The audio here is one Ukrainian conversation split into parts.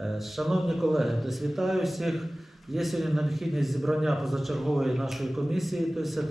Е, Шановні колеги, вітаю всіх. Є сьогодні необхідність зібрання позачергової нашої комісії, тобто це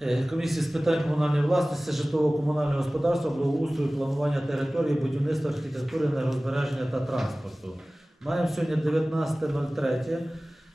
е, комісії з питань комунальної власності, житлово-комунального господарства, благоустрою, планування території, будівництва, архітектури, енергозбереження та транспорту. Маємо сьогодні 19.03,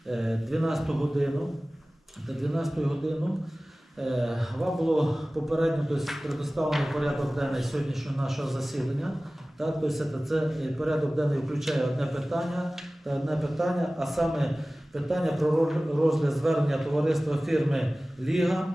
е, 12 годину. До 12 годину е, вам було попередньо тобто, предоставлено порядок денний сьогоднішнього нашого засідання. Так, тобто це, е, порядок денний включає одне питання та одне питання, а саме питання про розгляд звернення товариства фірми Ліга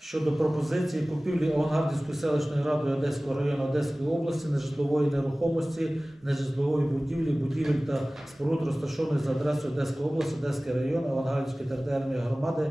щодо пропозиції купівлі Авангардівської селищної ради Одеського району Одеської області нежитлової нерухомості, нежитлової будівлі, будівель та споруд розташованих за адресою Одеської області, Одеський район, Авангардівської територіальної громади,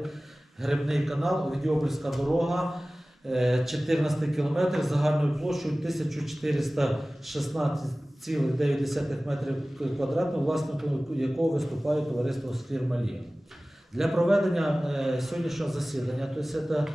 Грибний канал, Овідіопольська дорога. Е, 14 кілометр загальною площею 1416,9 метрів квадратних, власником якого виступає товариство фірма Для проведення е, сьогоднішнього засідання, тобто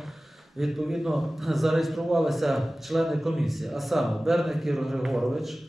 відповідно зареєструвалися члени комісії, а саме Берник Ігор Григорович,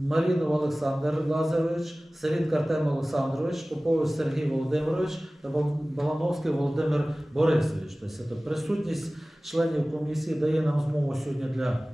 Марінов Олександр Лазарович, Сирінка Артем Олександрович, Попович Сергій Володимирович та Балановський Володимир Борисович. Тобто присутність членів комісії дає нам змогу сьогодні для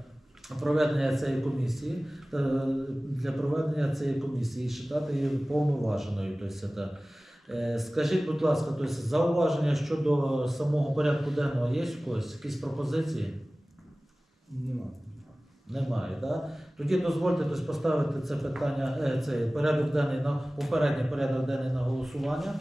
проведення цієї комісії, для проведення цієї комісії і вважати її повноваженою. Тобто Е, Скажіть, будь ласка, тобто зауваження щодо самого порядку денного є у когось? Якісь пропозиції? Нема. Немає, так? Тоді дозвольте тобто, поставити це питання, е, цей порядок денний на попередній порядок денний на голосування.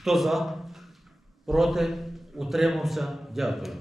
Хто за? Проти? Утримався? Дякую.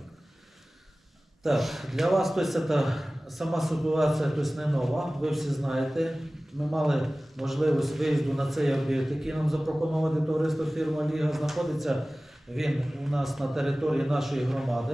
Так, для вас тобто, це сама ситуація тобто, не нова, ви всі знаєте. Ми мали можливість виїзду на цей об'єкт, який нам запропонували товариство фірма Ліга. Знаходиться він у нас на території нашої громади.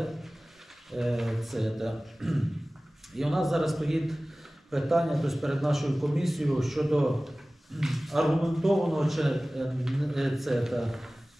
Е, Це, та. І у нас зараз стоїть питання тобто, перед нашою комісією щодо аргументованого чи, е, е, це, та,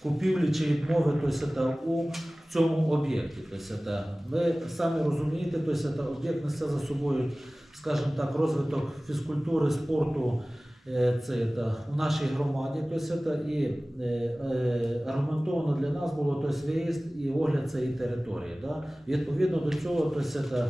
купівлі чи відмови тобто, та, у цьому об'єкті. Тобто, ви самі розумієте, тобто, та, об'єкт несе за собою, скажімо так, розвиток фізкультури, спорту. е, Це та, у нашій громаді, тобто, та, і е, е, аргументовано для нас було тобто, виїзд і огляд цієї території. Да? Відповідно до цього, тобто, та,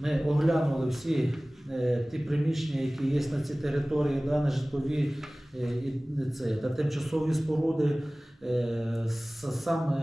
ми оглянули всі е, ті приміщення, які є на цій території, да, нежитлові е, і це, та тимчасові споруди, е, с- саме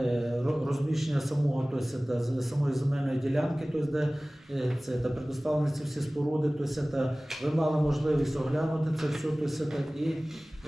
розміщення самого, тобто, та, самої земельної ділянки, тобто, де е, це, та предоставлені ці всі споруди, тобто, та, ви мали можливість оглянути це все, тобто, та, і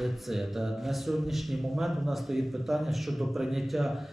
е, це, та, на сьогоднішній момент у нас стоїть питання щодо прийняття е,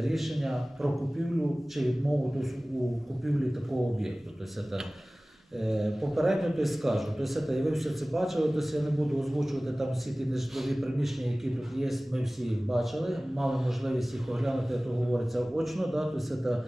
рішення про купівлю чи відмову у купівлі такого об'єкту. Тобто, це, е, попередньо тобто, скажу, тобто, це, і ви все це бачили, тобто, я не буду озвучувати там всі ті нежитлові приміщення, які тут є, ми всі їх бачили, мали можливість їх оглянути, то говориться очно. Да, тобто, це,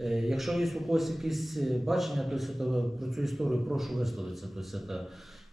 е, якщо є у когось якісь е, бачення, то про цю історію прошу висловитися. Тобто, це,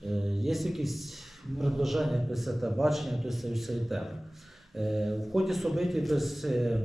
е, є якісь предложення, тобто, це, бачення тобто, цієї теми. Е, В ході собиті е,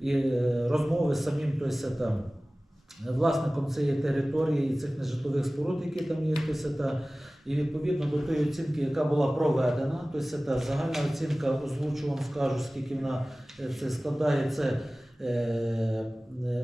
і е, розмови з самим це, там, власником цієї території і цих нежитлових споруд, які там є, тобто, це, і відповідно до тої оцінки, яка була проведена, есть, це, загальна оцінка, озвучу вам скажу, скільки вона це складає, це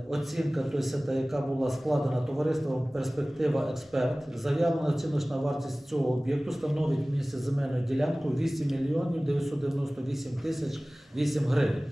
оцінка, тобто, яка була складена товариством Перспектива Експерт. Заявлена оціночна вартість цього об'єкту становить в місці земельну ділянку 8 мільйонів 998 тисяч 8 гривень.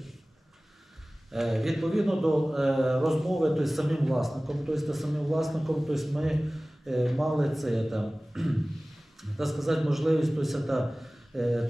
Е, Відповідно до е, розмови тобто, самим власником, тобто, самим власником, тобто, ми е, мали це там, так сказати, можливість тобто, е,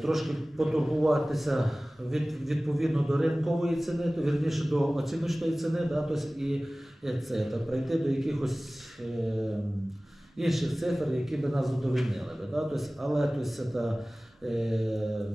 трошки поторгуватися від, відповідно до ринкової ціни, то, вірніше до оціночної ціни, да, тобто, і е, це, та, прийти до якихось е, інших цифр, які би нас задовольнили. би, Да, тобто, але тобто, це, та, е,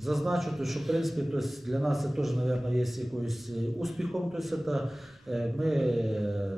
Зазначу, то, що в принципі тобто, для нас це теж, мабуть, є якоюсь е, успіхом. Тобто, та, е, ми е,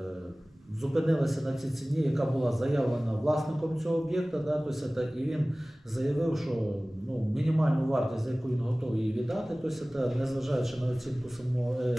зупинилися на цій ціні, яка була заявлена власником цього об'єкта. Да, тобто, і він заявив, що ну, мінімальну вартість, за яку він готовий її віддати, тобто, незважаючи на оцінку самого, е,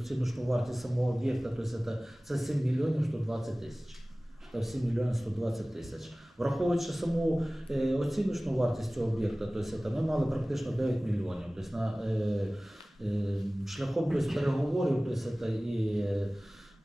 оціночну вартість самого об'єкта, тобто, це 7 мільйонів 120 тисяч. та 7 мільйонів 120 тисяч. Враховуючи саму е, оціночну вартість цього об'єкта, тобто ми мали практично 9 мільйонів. Тобто на, е, шляхом тобто, переговорів тобто, і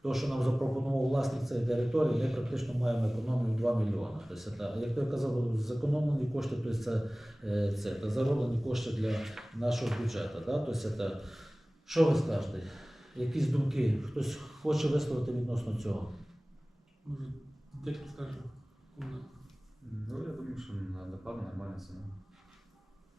е, то, що нам запропонував власник цієї території, ми практично маємо економію 2 мільйони. Тобто, як я казав, зекономлені кошти, тобто це, е, це, це зароблені кошти для нашого бюджету. Да? Тобто, це, що ви скажете? Якісь думки? Хтось хоче висловити відносно цього? Може, дядько скаже. Комунал. Ну, я думаю, що на докладно нормальна ціна.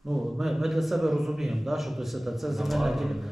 Ну, ми, ми для себе розуміємо, да, що тобто, це, це земельна ділянка.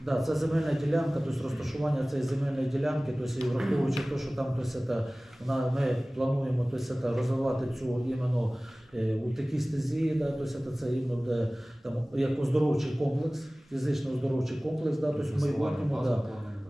Да, це земельна ділянка, тобто розташування цієї земельної ділянки, тобто, і враховуючи те, що там тобто, це, вона, ми плануємо тобто, це, розвивати цю іменно е, у такій стезі, да, тобто, це, це іменно де, там, як оздоровчий комплекс, фізично оздоровчий комплекс, да, тобто, в майбутньому. Да.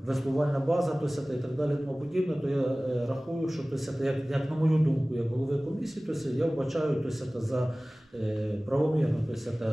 Веслувальна база, то сяте і так далі, тому подібне, то я е, рахую, що то сяте, як, як на мою думку, як голови комісії, то сяте, я вбачаю то сяте, за е, правомірно то сяте,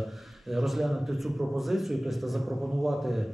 е, розглянути цю пропозицію, то сяте, запропонувати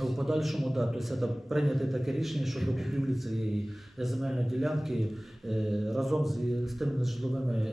в подальшому да, то сяте, прийняти таке рішення щодо купівлі цієї земельної ділянки е, разом з, з тими житловими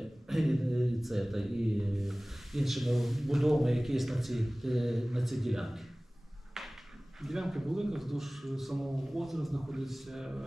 це, та, і іншими будовами, які є на цій, на цій ділянці. Ділянка велика, вздовж самого озера знаходиться е,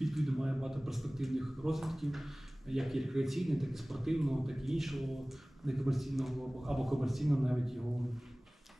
і відповідно має багато перспективних розвитків, як і рекреаційний, так і спортивного, так і іншого некомерційного або комерційного навіть його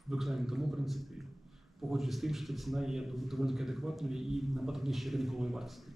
виконання. Тому, в принципі, погоджуюсь з тим, що ця ціна є доволі адекватною і набагато нижче ринкової вартості.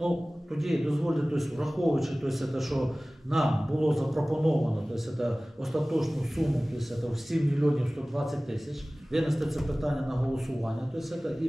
Ну, тоді дозвольте, тобто, враховуючи тобто, те, що нам було запропоновано тобто, це, остаточну суму тобто, в 7 мільйонів 120 тисяч, винести це питання на голосування тобто, це, і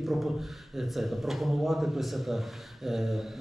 це, пропонувати тобто, це, е,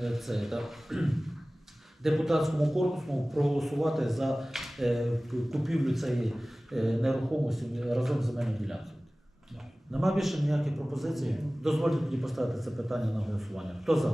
е, це, депутатському корпусу проголосувати за е, купівлю цієї нерухомості разом з земельною ділянкою. Нема більше ніяких пропозицій? Дозвольте тоді поставити це питання на голосування. Хто за?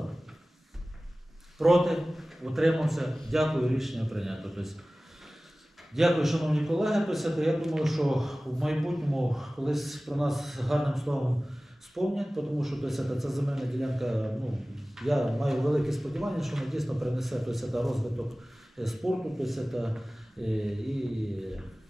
Проти? Утримався? Дякую, рішення прийнято. Тобто, дякую, шановні колеги. Тобто, я думаю, що в майбутньому колись про нас гарним словом спомнять, тому що тобто, ця земельна ділянка, ну, я маю велике сподівання, що вона дійсно принесе тобто, розвиток е, спорту тобто, е, і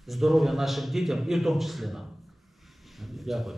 здоров'я нашим дітям, і в тому числі нам. Дякую.